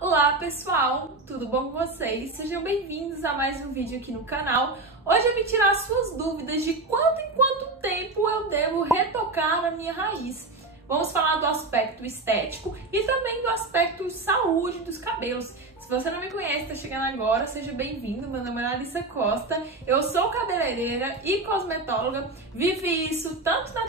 Olá pessoal, tudo bom com vocês? Sejam bem-vindos a mais um vídeo aqui no canal. Hoje eu vim tirar suas dúvidas de quanto em quanto tempo eu devo retocar a minha raiz. Vamos falar do aspecto estético e também do aspecto saúde dos cabelos. Se você não me conhece, está chegando agora, seja bem-vindo. Meu nome é Alissa Costa, eu sou cabeleireira e cosmetóloga. Vivi isso tanto na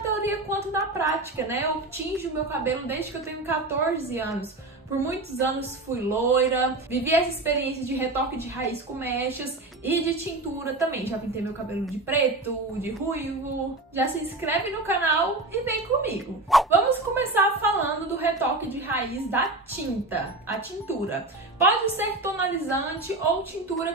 teoria quanto na prática, né? Eu tinjo meu cabelo desde que eu tenho 14 anos. Por muitos anos fui loira, vivi essa experiência de retoque de raiz com mechas e de tintura também. Já pintei meu cabelo de preto, de ruivo. Já se inscreve no canal e vem comigo. Vamos começar falando do retoque de raiz da tinta, a tintura. Pode ser tonalizante ou tintura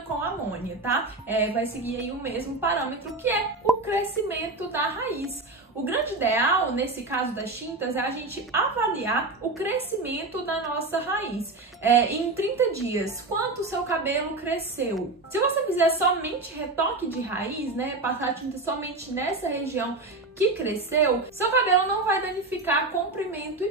com amônia, tá? É, vai seguir aí o mesmo parâmetro que é o crescimento da raiz. O grande ideal, nesse caso das tintas, é a gente avaliar o crescimento da nossa raiz. É, em 30 dias, quanto o seu cabelo cresceu? Se você fizer somente retoque de raiz, né, passar tinta somente nessa região que cresceu, seu cabelo não vai danificar comprimento e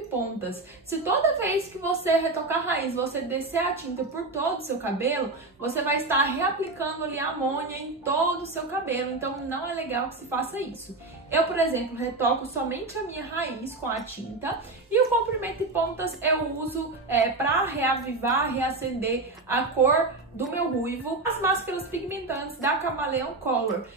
pontas. Se toda vez que você retocar a raiz, você descer a tinta por todo o seu cabelo, você vai estar reaplicando ali amônia em todo o seu cabelo, então não é legal que se faça isso. Eu, por exemplo, retoco somente a minha raiz com a tinta e o comprimento e pontas eu uso é, para reavivar, reacender a cor do meu ruivo. As máscaras pigmentantes da Camaleão Color.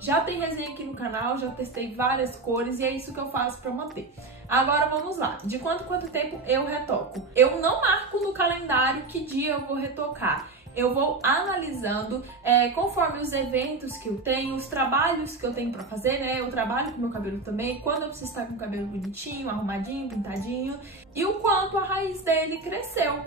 Já tem resenha aqui no canal, já testei várias cores e é isso que eu faço para manter. Agora vamos lá, de quanto quanto tempo eu retoco? Eu não marco no calendário que dia eu vou retocar eu vou analisando é, conforme os eventos que eu tenho, os trabalhos que eu tenho para fazer, né? Eu trabalho com meu cabelo também, quando eu preciso estar com o cabelo bonitinho, arrumadinho, pintadinho, e o quanto a raiz dele cresceu.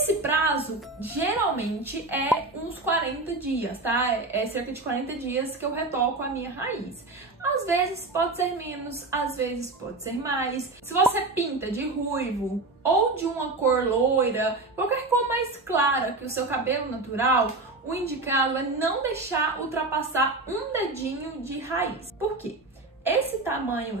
Prazo geralmente é uns 40 dias, tá? É cerca de 40 dias que eu retoco a minha raiz. Às vezes pode ser menos, às vezes pode ser mais. Se você pinta de ruivo ou de uma cor loira, qualquer cor mais clara que o seu cabelo natural, o indicado é não deixar ultrapassar um dedinho de raiz. Por quê? Esse tamanho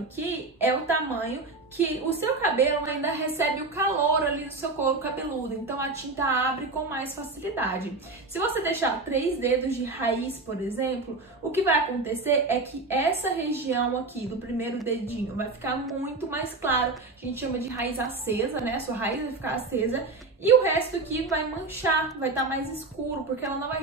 aqui é o tamanho que o seu cabelo ainda recebe o calor ali do seu couro cabeludo, então a tinta abre com mais facilidade. Se você deixar três dedos de raiz, por exemplo, o que vai acontecer é que essa região aqui do primeiro dedinho vai ficar muito mais claro, a gente chama de raiz acesa, né? A sua raiz vai ficar acesa e o resto aqui vai manchar, vai estar tá mais escuro, porque ela não vai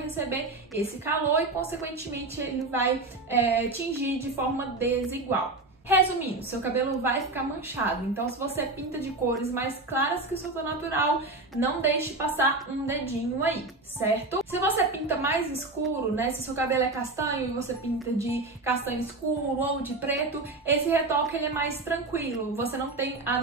receber esse calor e, consequentemente, ele vai é, tingir de forma desigual. Resumindo, seu cabelo vai ficar manchado, então se você pinta de cores mais claras que o seu tom natural, não deixe passar um dedinho aí, certo? Se você pinta mais escuro, né, se seu cabelo é castanho e você pinta de castanho escuro ou de preto, esse retoque ele é mais tranquilo, você não tem a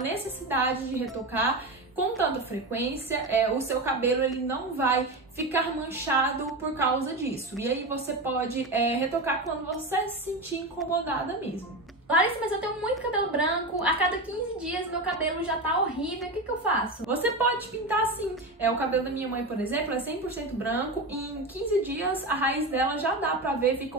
necessidade de retocar com tanta frequência, é, o seu cabelo ele não vai ficar manchado por causa disso. E aí você pode é, retocar quando você se sentir incomodada mesmo. Larissa, mas eu tenho muito cabelo branco, a cada 15 dias meu cabelo já tá horrível, o que que eu faço? Você pode pintar assim. É, o cabelo da minha mãe, por exemplo, é 100% branco. E em 15 dias a raiz dela já dá pra ver, fica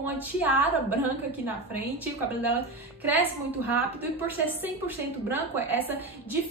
uma tiara branca aqui na frente, o cabelo dela cresce muito rápido. E por ser 100% branco, essa diferença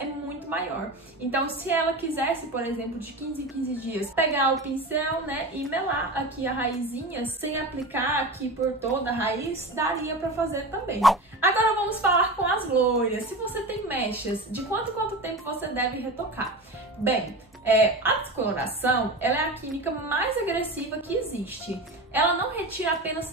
é muito maior. Então, se ela quisesse, por exemplo, de 15 em 15 dias, pegar o pincel, né, e melar aqui a raizinha sem aplicar aqui por toda a raiz, daria pra fazer também. Agora vamos falar com as loiras. Se você tem mechas, de quanto quanto tempo você deve retocar? Bem, é, a descoloração ela é a química mais agressiva que existe. Ela não retira apenas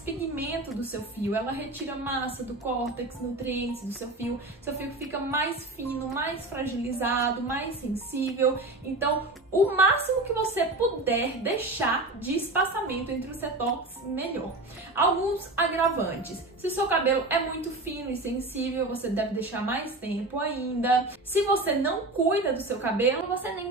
pigmento do seu fio, ela retira massa do córtex, nutrientes do seu fio. Seu fio fica mais fino, mais fragilizado, mais sensível. Então, o máximo que você puder deixar de espaçamento entre os retoques, melhor. Alguns agravantes. Se o seu cabelo é muito fino e sensível, você deve deixar mais tempo ainda. Se você não cuida do seu cabelo, você nem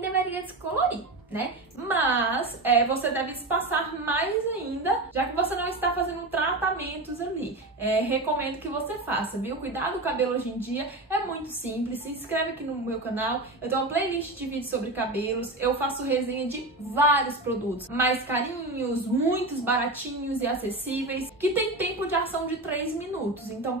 deveria descolorir né? Mas é, você deve espaçar mais ainda, já que você não está fazendo tratamentos ali. É, recomendo que você faça, viu? Cuidar do cabelo hoje em dia é muito simples. Se inscreve aqui no meu canal. Eu tenho uma playlist de vídeos sobre cabelos. Eu faço resenha de vários produtos mais carinhos, muitos baratinhos e acessíveis, que tem tempo de ação de 3 minutos. Então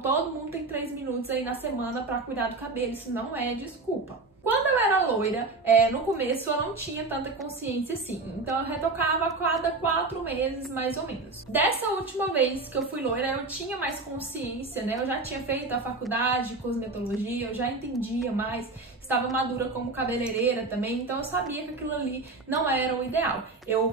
todo mundo tem 3 minutos aí na semana para cuidar do cabelo. Isso não é desculpa. Quando era loira, é, no começo eu não tinha tanta consciência assim, então eu retocava a cada quatro meses, mais ou menos. Dessa última vez que eu fui loira, eu tinha mais consciência, né? Eu já tinha feito a faculdade de cosmetologia, eu já entendia mais, estava madura como cabeleireira também, então eu sabia que aquilo ali não era o ideal. Eu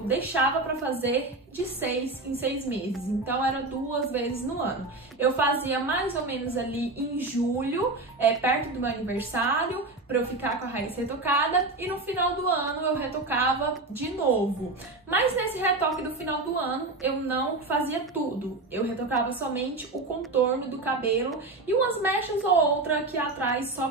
deixava para fazer de seis em seis meses, então era duas vezes no ano. Eu fazia mais ou menos ali em julho, é, perto do meu aniversário, para eu ficar com a raiz retocada e no final do ano eu retocava de novo. Mas nesse retoque do final do ano eu não fazia tudo. Eu retocava somente o contorno do cabelo e umas mechas ou outra aqui atrás só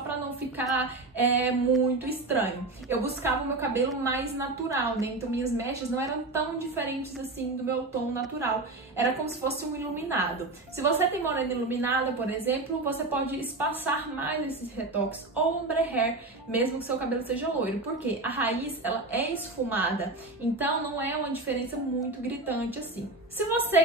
para não ficar é, muito estranho. Eu buscava o meu cabelo mais natural, né? Então minhas mechas não eram tão diferentes assim do meu tom natural. Era como se fosse um iluminado. Se você tem morena iluminada, por exemplo, você pode espaçar mais esses retoques ou ombre hair, mesmo que seu cabelo seja loiro. Porque a raiz, ela é esfumada, então não é uma diferença muito gritante assim. Se você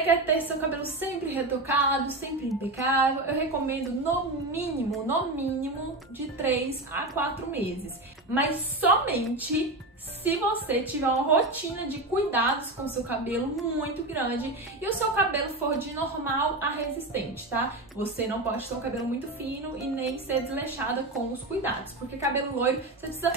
quer ter seu cabelo sempre retocado, sempre impecável, eu recomendo no mínimo, no mínimo, de 3 a 4 meses. Mas somente se você tiver uma rotina de cuidados com seu cabelo muito grande e o seu cabelo for de normal a resistente, tá? Você não pode ter um cabelo muito fino e nem ser desleixada com os cuidados, porque cabelo loiro você precisa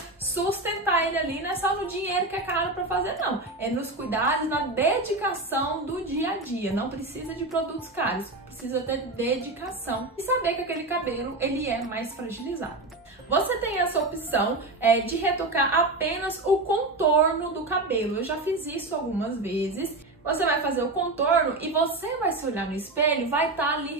sustentar ele ali, não é só no dinheiro que é caro para fazer, não. É nos cuidados, na dedicação do dia a dia. Não precisa de produtos caros, precisa ter dedicação e saber que aquele cabelo ele é mais fragilizado. Você tem essa opção é, de retocar apenas o contorno do cabelo. Eu já fiz isso algumas vezes. Você vai fazer o contorno e você vai se olhar no espelho, vai estar tá ali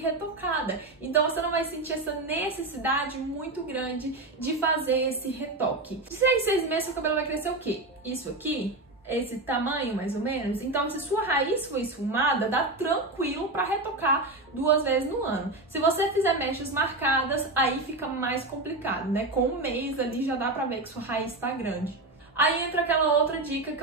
retocada. Então você não vai sentir essa necessidade muito grande de fazer esse retoque. De seis, seis meses, seu cabelo vai crescer o quê? Isso aqui? Esse tamanho mais ou menos. Então, se sua raiz for esfumada, dá tranquilo para retocar duas vezes no ano. Se você fizer mechas marcadas, aí fica mais complicado, né? Com um mês ali já dá para ver que sua raiz está grande. Aí entra aquela outra dica que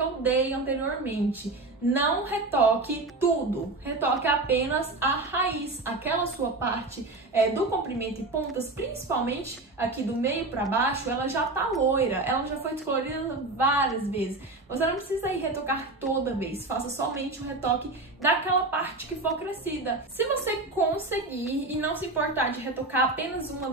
eu dei anteriormente. Não retoque tudo, retoque apenas a raiz, aquela sua parte é, do comprimento e pontas, principalmente aqui do meio para baixo, ela já tá loira, ela já foi descolorida várias vezes. Você não precisa ir retocar toda vez, faça somente o retoque daquela parte que for crescida. Se você conseguir e não se importar de retocar apenas uma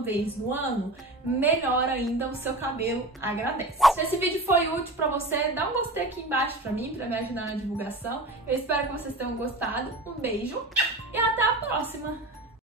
vez no ano, melhor ainda o seu cabelo agradece. Se esse vídeo foi útil para você, dá um gostei aqui embaixo para mim, para me ajudar na divulgação. Eu espero que vocês tenham gostado. Um beijo e até a próxima!